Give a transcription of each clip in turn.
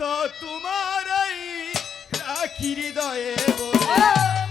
তো তোমার রাখি হৃদয়ে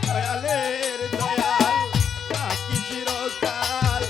দয়ালের দয়াল, রাখি চিরকাল।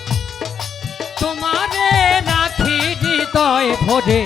তোমারে রাখি হৃদয় ভরে,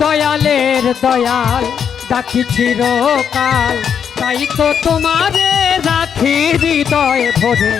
দয়ালের দয়াল ডাকি চিরকাল। তাই তো তোমারে রাখি হৃদয় ভরে,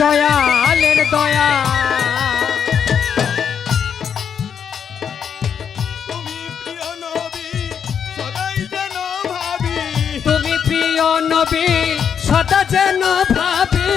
দয়ালের দয়াল। নবী সদা যেন ভাবি।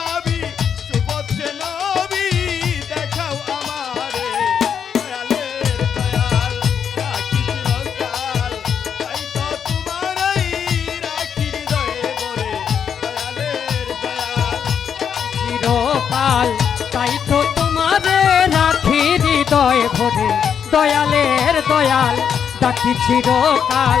চিরকাল। তাই তো তাই তোমারে রাখি হৃদয় ভরে দয়ালের দয়াল ডাকি চিরকাল?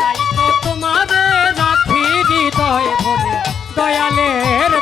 তাই তো তোমারে রাখি হৃদয় ভরে দয়ালের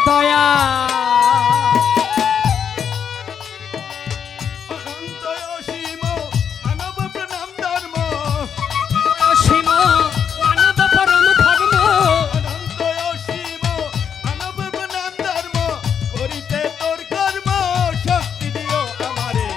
আমারে।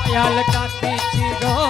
দয়াল ডাকি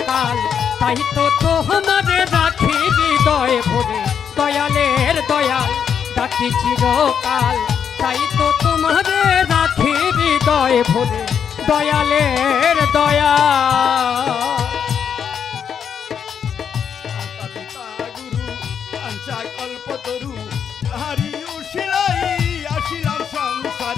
চিরকাল তাই তো তোমারে রাখি হৃদয় ভরে। দয়ালের দয়াল ডাকি চিরকাল। তাই তো তোমারে রাখি হৃদয় ভরে। দয়ালের দয়াল।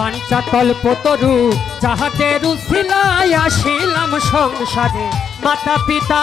গুরু বাঞ্চা কল্পতরু যাহাদের উশিলায় আসিলাম সংসারে মাতা পিতা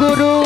গুরু।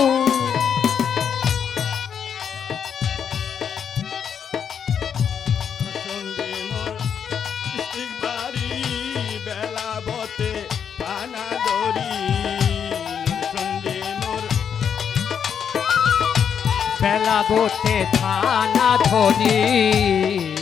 বেলা বোতে থানা ধরি।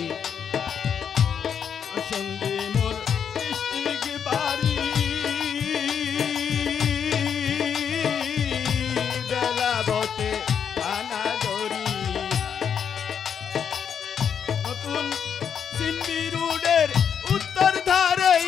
সিন্দি রোডের উত্তর ধারেই।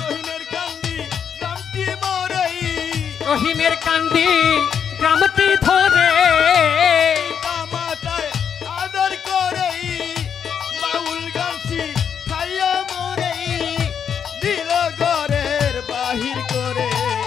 রহিমের কান্দি গ্রামটি মরেই। রহিমের কান্দি গ্রামটি ধরে।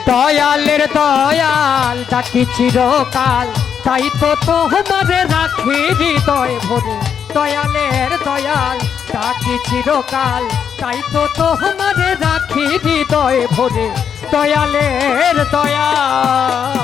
দয়ালের দয়াল ডাকি চিরকাল। তাই তো তোমারে রাখি হৃদয় ভরে। দয়ালের দয়াল ডাকি চিরকাল। তাই তো তোমারে রাখি হৃদয় ভরে। দয়ালের দয়াল।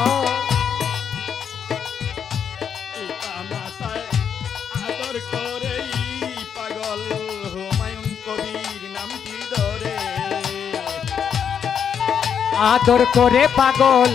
আদর করে পাগল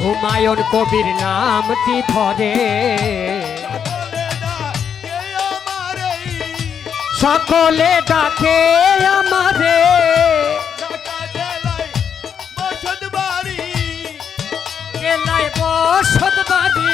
হুমায়ুন কবির নামটি ধরে? সকলে ডাকে আমারে। জেলায় বসত বাড়ি।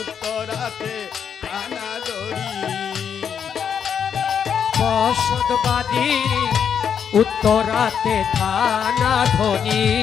উত্তরাতে দড়ি বসত বাড়ি। উত্তরাতে থানা ধনি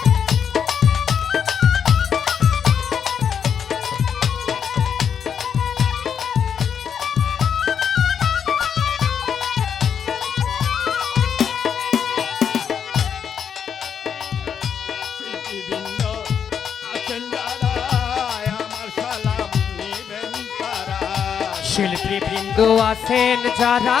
শিল্পীবৃন্দ আছেন যারা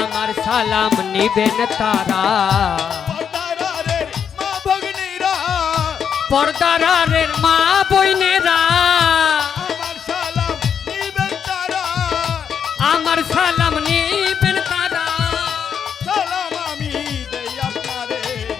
আমার সালাম নিবেন তারা। পর্দারের মা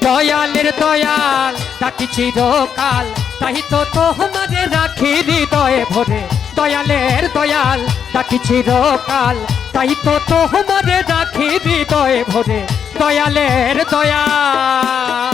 দয়ালের দয়াল ডাকি চিরকাল। তাই তো তোমারে রাখি হৃদয়ে ভরে। দয়ালের দয়াল ডাকি চিরকাল। তাই তো তোমারে রাখি হৃদয়ে ভরে। দয়ালের দয়াল।